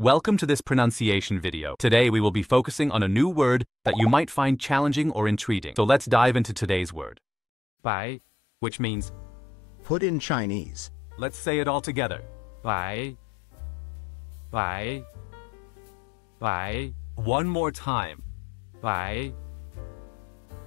Welcome to this pronunciation video. Today we will be focusing on a new word that you might find challenging or intriguing. So let's dive into today's word. Bai, which means put in Chinese. Let's say it all together. Bai. Bai. Bai. One more time. Bai.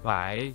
Bai.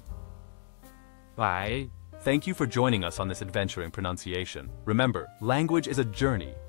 Bai. Thank you for joining us on this adventure in pronunciation. Remember, language is a journey